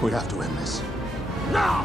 We have to end this. Now!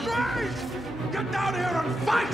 Strange! Get down here and fight!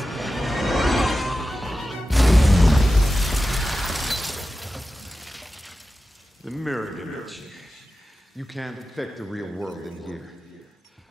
The mirror dimension. You can't affect the real world in here.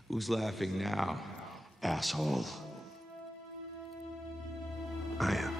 Who's laughing now, asshole? I am.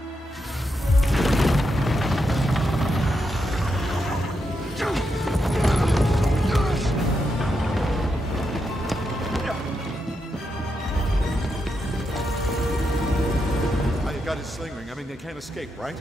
Got his sling ring. I mean, they can't escape, right?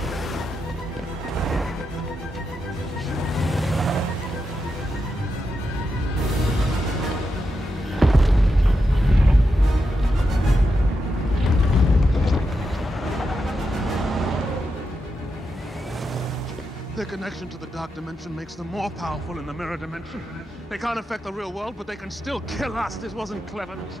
Their connection to the Dark Dimension makes them more powerful in the Mirror Dimension. They can't affect the real world, but they can still kill us. This wasn't cleverness.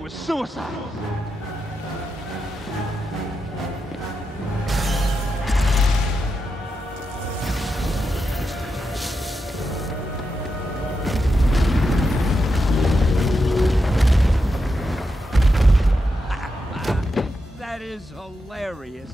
It was suicide. That is hilarious.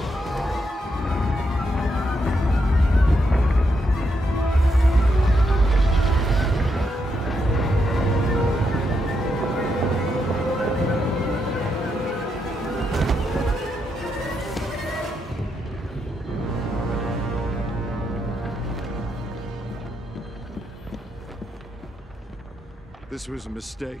This was a mistake.